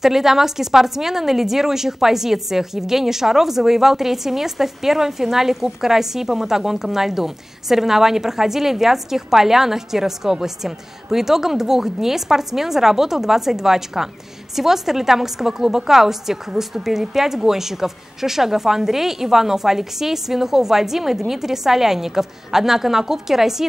Стерлитамакские спортсмены на лидирующих позициях. Евгений Шаров завоевал третье место в первом финале Кубка России по мотогонкам на льду. Соревнования проходили в Вятских полянах Кировской области. По итогам двух дней спортсмен заработал 22 очка. Всего от Стерлитамакского клуба «Каустик» выступили пять гонщиков – Шишагов Андрей, Иванов Алексей, Свинухов Вадим и Дмитрий Солянников. Однако на Кубке России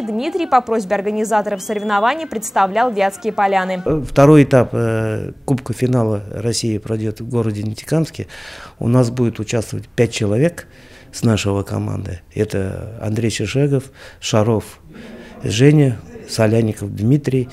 Дмитрий по просьбе организаторов соревнований представлял Вятские поляны. Второй этап э, Кубка финала России пройдет в городе Нефтекамске. У нас будет участвовать пять человек с нашего команды. Это Андрей Шишегов, Шаров Женя, Соляников Дмитрий.